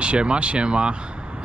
Siema, siema.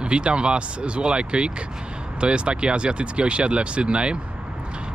Witam Was z Walleye Creek. To jest takie azjatyckie osiedle w Sydney.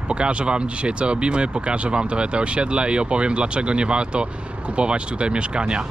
Pokażę Wam dzisiaj co robimy, pokażę Wam trochę te osiedle i opowiem dlaczego nie warto kupować tutaj mieszkania.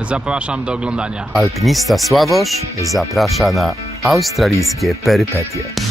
Zapraszam do oglądania. Alpinista Sławosz zaprasza na australijskie perypetie.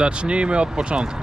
Zacznijmy od początku.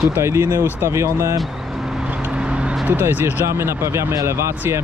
Tutaj liny ustawione. Tutaj zjeżdżamy, naprawiamy elewację.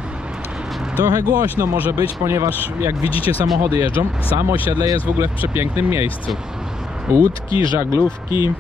Trochę głośno może być, ponieważ jak widzicie samochody jeżdżą. Samo osiedle jest w ogóle w przepięknym miejscu. Łódki, żaglówki.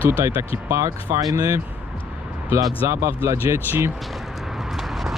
Tutaj taki park fajny. Plac zabaw dla dzieci.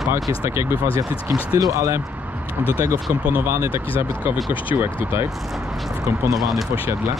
Park jest tak jakby w azjatyckim stylu, ale do tego wkomponowany taki zabytkowy kościółek tutaj. Wkomponowany w osiedle.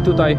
I tutaj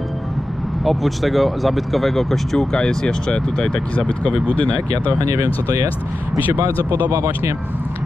oprócz tego zabytkowego kościółka jest jeszcze tutaj taki zabytkowy budynek. Ja trochę nie wiem co to jest. Mi się bardzo podoba właśnie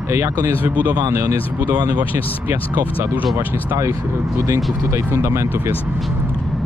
e, jak on jest wybudowany. On jest wybudowany właśnie z piaskowca. Dużo właśnie starych e, budynków tutaj fundamentów jest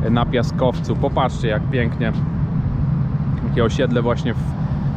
e, na piaskowcu. Popatrzcie jak pięknie takie osiedle właśnie w,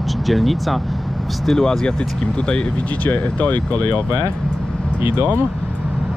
czy dzielnica w stylu azjatyckim. Tutaj widzicie tory kolejowe idą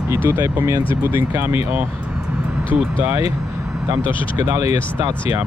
i tutaj pomiędzy budynkami o tutaj tam troszeczkę dalej jest stacja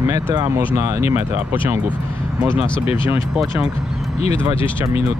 metra, można, nie metra, pociągów. Można sobie wziąć pociąg i w 20 minut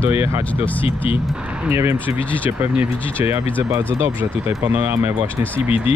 dojechać do City. Nie wiem czy widzicie, pewnie widzicie, ja widzę bardzo dobrze tutaj panoramę właśnie CBD.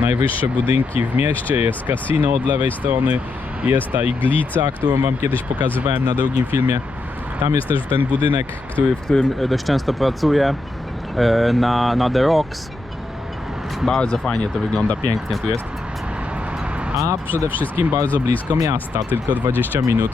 Najwyższe budynki w mieście, jest casino od lewej strony, jest ta iglica, którą wam kiedyś pokazywałem na drugim filmie. Tam jest też ten budynek, który, w którym dość często pracuję e, na, na The Rocks. Bardzo fajnie to wygląda, pięknie tu jest. A przede wszystkim bardzo blisko miasta, tylko 20 minut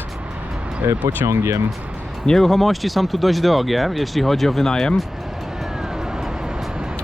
e, pociągiem. Nieruchomości są tu dość drogie, jeśli chodzi o wynajem.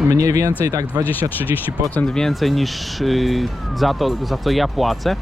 Mniej więcej tak 20-30% więcej niż y, za to, za co ja płacę.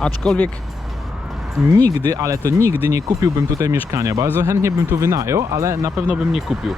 Aczkolwiek nigdy, ale to nigdy nie kupiłbym tutaj mieszkania. Bardzo chętnie bym tu wynajął, ale na pewno bym nie kupił.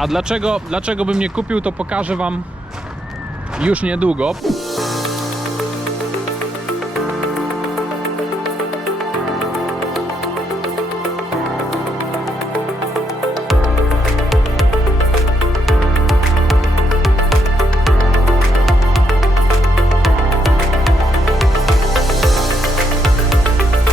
A dlaczego, dlaczego bym nie kupił, to pokażę Wam już niedługo.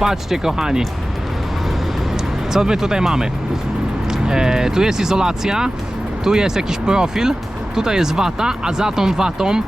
Popatrzcie kochani, co my tutaj mamy. E, tu jest izolacja, tu jest jakiś profil, tutaj jest wata, a za tą watą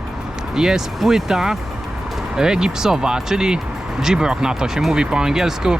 jest płyta regipsowa, czyli G-Brock na to się mówi po angielsku.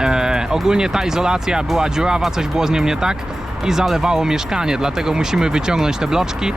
E, ogólnie ta izolacja była dziurawa, coś było z nią nie tak i zalewało mieszkanie, dlatego musimy wyciągnąć te bloczki,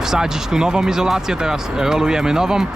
wsadzić tu nową izolację, teraz rolujemy nową,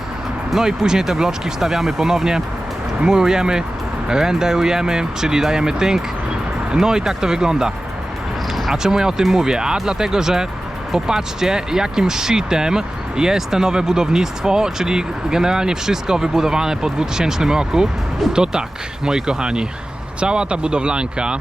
no i później te bloczki wstawiamy ponownie, murujemy, renderujemy, czyli dajemy tynk, no i tak to wygląda. A czemu ja o tym mówię? A dlatego, że Popatrzcie, jakim shitem jest to nowe budownictwo, czyli generalnie wszystko wybudowane po 2000 roku. To tak, moi kochani, cała ta budowlanka,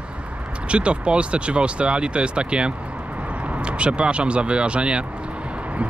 czy to w Polsce, czy w Australii, to jest takie, przepraszam za wyrażenie,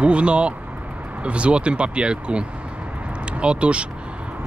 gówno w złotym papierku. Otóż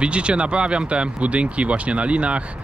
widzicie, naprawiam te budynki właśnie na linach,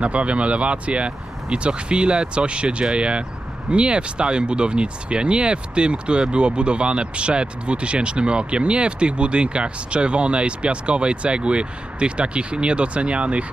naprawiam elewację i co chwilę coś się dzieje. Nie w starym budownictwie, nie w tym, które było budowane przed 2000 rokiem, nie w tych budynkach z czerwonej, z piaskowej cegły, tych takich niedocenianych.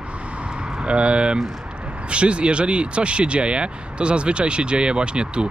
Jeżeli coś się dzieje, to zazwyczaj się dzieje właśnie tu.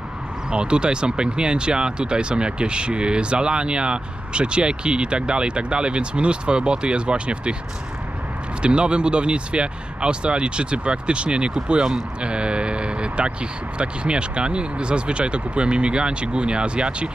O, tutaj są pęknięcia, tutaj są jakieś y, zalania, przecieki i tak dalej, i tak dalej, więc mnóstwo roboty jest właśnie w tych w tym nowym budownictwie. Australijczycy praktycznie nie kupują e, takich, takich mieszkań. Zazwyczaj to kupują imigranci, głównie Azjaci.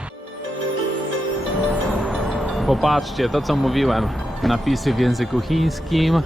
Popatrzcie, to co mówiłem. Napisy w języku chińskim.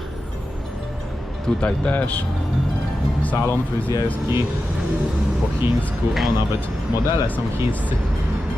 Tutaj też. Salon fryzjerski po chińsku. O, nawet modele są chińscy.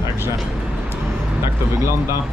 Także tak to wygląda.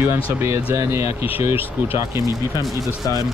Kupiłem sobie jedzenie, jakiś ryż z kurczakiem i beefem i dostałem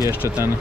jeszcze ten...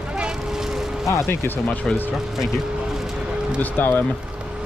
Ah, thank you so much for this truck. Thank you. Dostałem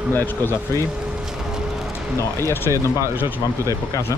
mleczko za free. No i jeszcze jedną rzecz Wam tutaj pokażę.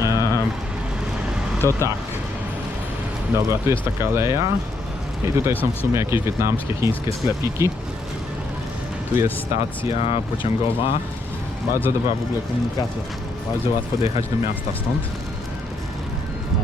Ehm, to tak. Dobra, tu jest taka aleja. I tutaj są w sumie jakieś wietnamskie, chińskie sklepiki. Tu jest stacja pociągowa. Bardzo dobra w ogóle komunikacja. Bardzo łatwo dojechać do miasta stąd. No.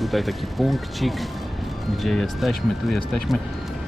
Tutaj taki punkcik, gdzie jesteśmy, tu jesteśmy,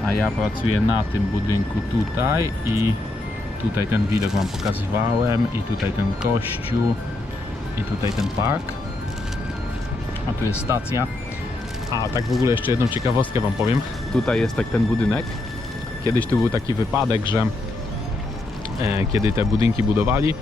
a ja pracuję na tym budynku tutaj i tutaj ten widok Wam pokazywałem i tutaj ten kościół i tutaj ten park. A tu jest stacja. A tak w ogóle jeszcze jedną ciekawostkę Wam powiem. Tutaj jest tak ten budynek. Kiedyś tu był taki wypadek, że kiedy te budynki budowali,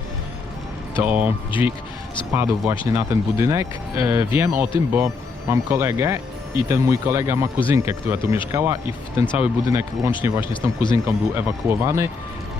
to dźwig spadł właśnie na ten budynek. E, wiem o tym, bo mam kolegę i ten mój kolega ma kuzynkę, która tu mieszkała i ten cały budynek łącznie właśnie z tą kuzynką był ewakuowany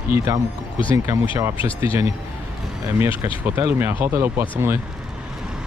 i tam kuzynka musiała przez tydzień e, mieszkać w hotelu, miała hotel opłacony.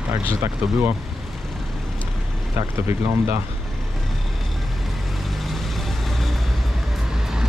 Także tak to było. Tak to wygląda.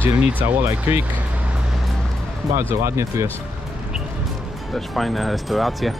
Dzielnica Walleye Creek. Bardzo ładnie tu jest. Też fajne restauracje.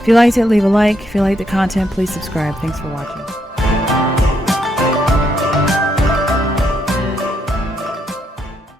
If you liked it, leave a like. If you liked the content, please subscribe. Thanks for watching.